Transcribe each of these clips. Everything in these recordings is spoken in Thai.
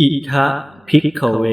อิทะพิกเว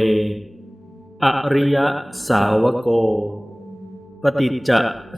อริยสาวโก ปฏิจจ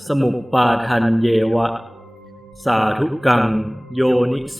สมุปปาทันเยวะ สาธุกัง โยนิโส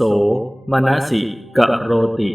มนสิกะโรติ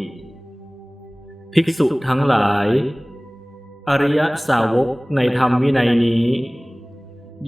ภิกษุทั้งหลาย อริยสาวกในธรรมวินัยนี้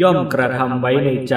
ย่อมกระทำไว้ในใจ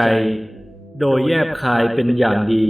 โดยแยบคายเป็นอย่างดี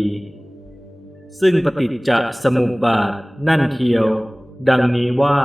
ซึ่งปฏิจจสมุปบาทนั่นเทียว ดังนี้ว่า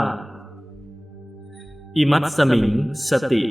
อิมัตสมิงสติ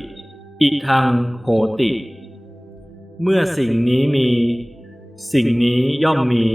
อิทังโหติ เมื่อสิ่งนี้มี สิ่งนี้ย่อมมี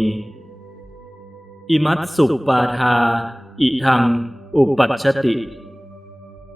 อิมัตสุปาทา อิทัง อุปัชติ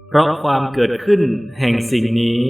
เพราะความเกิดขึ้นแห่งสิ่งนี้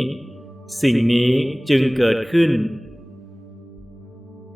สิ่งนี้จึงเกิดขึ้น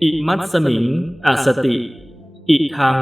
อิมัตสมิงอสติ อิทัง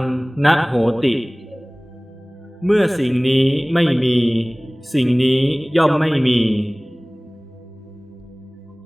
นะโหติ เมื่อสิ่งนี้ไม่มี สิ่งนี้ย่อมไม่มี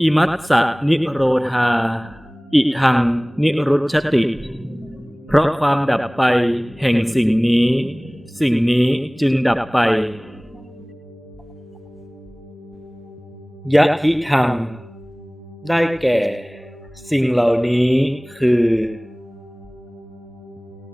อิมัตสะนิโรธา อิทังนิรุชติ เพราะความดับไปแห่งสิ่งนี้ สิ่งนี้จึงดับไป ยะทิธรรม ได้แก่ สิ่งเหล่านี้คือ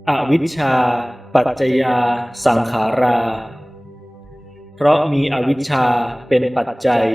อวิชชา ปัจจยาสังขารา เพราะมีอวิชชาเป็นปัจจัย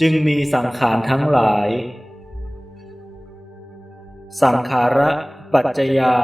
จึงมีสังขารทั้งหลาย สังขาระปัจจยา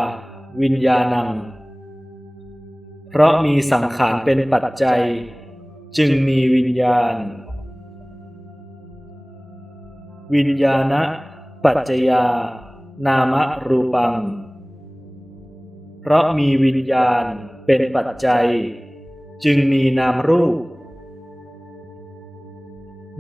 วิญญาณัง เพราะมีสังขารเป็นปัจจัย จึงมีวิญญาณ วิญญาณปัจจยา นามรูปัง เพราะมีวิญญาณเป็นปัจจัย จึงมีนามรูป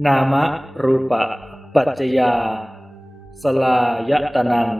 นามรูปะ ปัจจยา สลายตนัง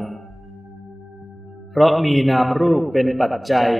เพราะมีนามรูปเป็นปัจจัย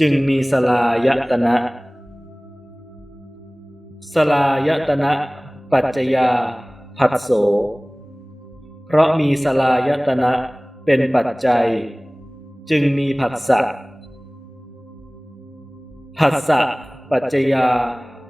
จึงมีสลายตนะ สลายตนะ ปัจจยาผัสโส เพราะมีสลายตนะเป็นปัจจัย จึงมีผัสสะ ผัสสะปัจจยา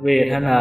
เวทนา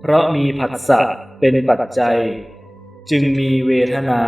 เพราะมีผัสสะเป็นปัจจัย จึงมีเวทนา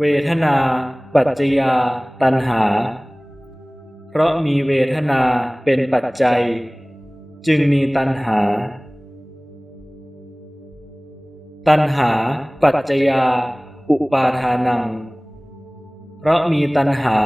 เวทนา ปัจจยา ตัณหา เพราะมีเวทนาเป็นปัจจัย จึงมีตัณหา ตัณหา ปัจจยา อุปาทานัง เพราะมีตัณหา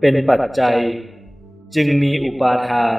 เป็นปัจจัย จึงมีอุปาทาน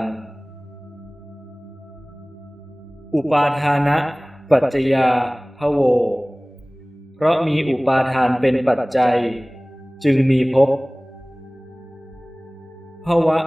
อุปาทานะ ปัจจยาพโว เพราะมีอุปาทานเป็นปัจจัย จึงมีภพภวะ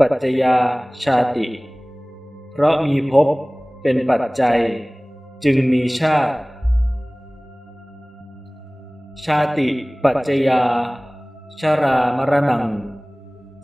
ปัจจยาชาติ เพราะมีภพเป็นปัจจัย จึงมีชาติ ชาติปัจจยา ชารามรณัง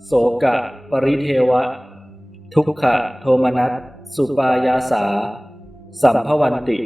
โสกะ ปริเทวะ ทุกขะโทมนัส สุปายาสา สัมภวันติ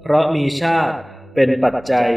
เพราะมีชาติเป็นปัจจัย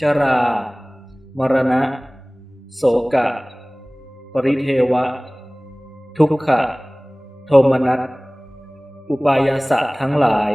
ชรา มรณะ โสกะ ปริเทวะ ทุกขะ โทมนัส อุปายาสะทั้งหลาย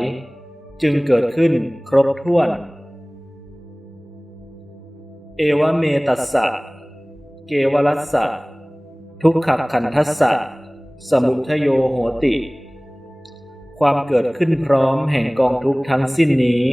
จึงเกิดขึ้นครบถ้วน เอวเมตัสสะ เกวรัสสะ ทุกขขันทัสสะ สมุทโยโหติ ความเกิดขึ้นพร้อมแห่งกองทุกทั้งสิ้นนี้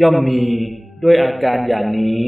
ย่อมมีด้วยอาการอย่างนี้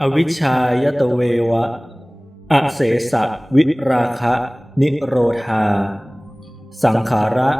อวิชชายตเววะ อเสสะวิราคะ นิโรธา สังขาระ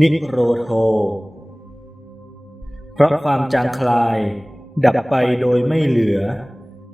นิโรโท เพราะความจางคลาย ดับไปโดยไม่เหลือ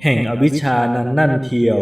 แห่งอวิชชานั้นนั่นเทียว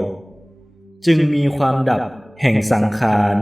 จึงมีความดับแห่งสังขาร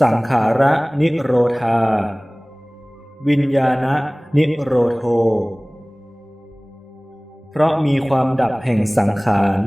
สังขาระนิโรธา วิญญาณนิโรโท เพราะมีความดับแห่งสังขาร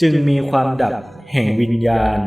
จึงมีความดับแห่งวิญญาณ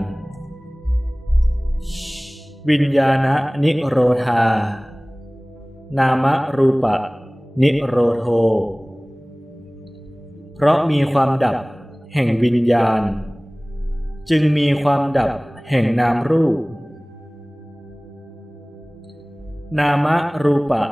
วิญญาณนิโรธา นามรูปะ นิโรโท เพราะมีความดับแห่งวิญญาณ จึงมีความดับแห่งนามรูป นามรูปะ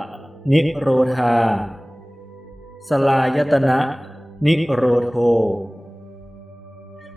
นิโรธา สลายตนะ นิโรโท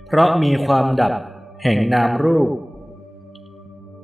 เพราะมีความดับแห่งนามรูป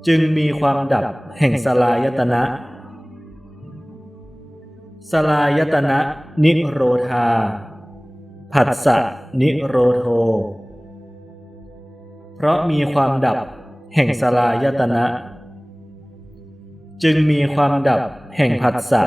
จึงมีความดับแห่งสลายตนะ สลายตนะนิโรธา ผัสสะนิโรโท เพราะมีความดับแห่งสลายตนะ จึงมีความดับแห่งผัสสะ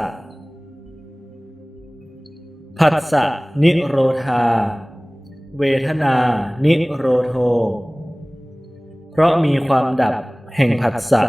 ผัสสะนิโรธา เวทนานิโรโท เพราะมีความดับแห่งผัสสะ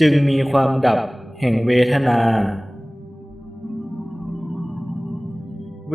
จึงมีความดับแห่งเวทนา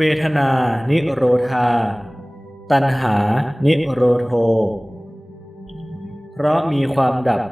เวทนา นิโรธา ตัณหา นิโรโท เพราะมีความดับ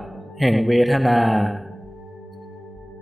แห่งเวทนา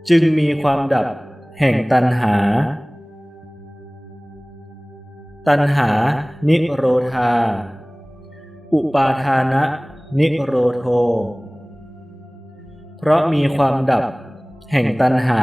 จึงมีความดับแห่งตัณหา ตัณหา นิโรธา อุปาทานะ นิโรโท เพราะมีความดับแห่งตัณหา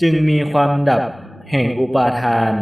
จึงมีความดับ แห่งอุปาทาน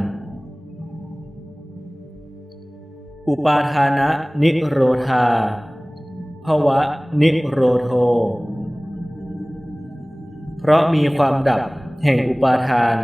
อุปาทานะนิโรธาภวะนิโรโท เพราะมีความดับแห่งอุปาทาน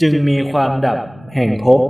จึงมีความดับแห่งภพ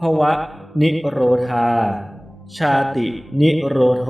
ภวะนิโรธา ชาตินิโรโท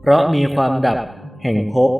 เพราะมีความดับแห่งภพ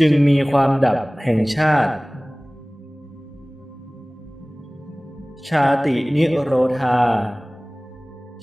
จึงมีความดับแห่งชาติ ชาตินิโรธา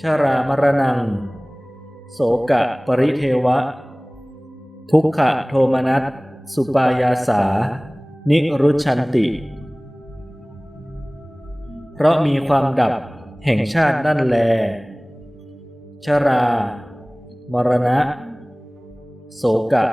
ชรามรณัง โสกะปริเทวะ ทุกขะโทมนัสสุปายาสา นิรุชันติ เพราะมีความดับแห่งชาตินั่นแล ชรา มรณะ โสกะ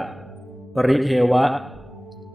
ปริเทวะ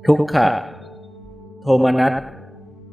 ทุกขะ โทมนัส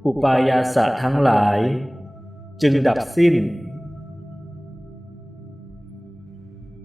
อุปายาสะทั้งหลาย จึงดับสิ้น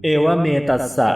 เอวเมตัสสะ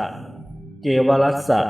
เกวรัสสะ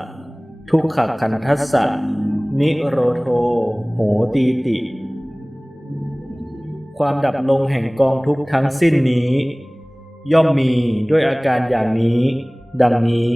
ทุกขขันทัสสะ นิโรโท โหตีติ ความดับลงแห่งกองทุกข์ทั้งสิ้นนี้ ย่อมมีด้วยอาการอย่างนี้ ดังนี้